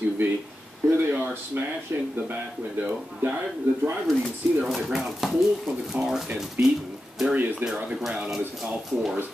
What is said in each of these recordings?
SUV. Here they are smashing the back window. Dive, the driver, you can see there on the ground, pulled from the car and beaten. There he is there on the ground on his all fours.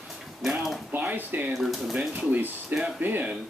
Now bystanders eventually step in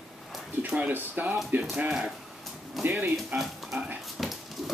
to try to stop the attack. Danny, I, I,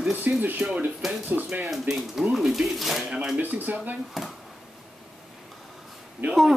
this seems to show a defenseless man being brutally beaten. Right? Am I missing something? No, I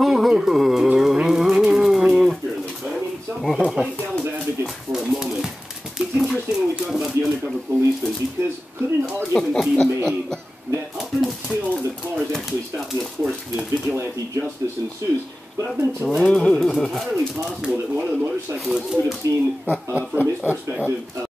interesting when we talk about the undercover policeman because could an argument be made that up until the cars actually stop and of course the vigilante justice ensues, but up until that moment, it's entirely possible that one of the motorcyclists would have seen, uh, from his perspective, uh,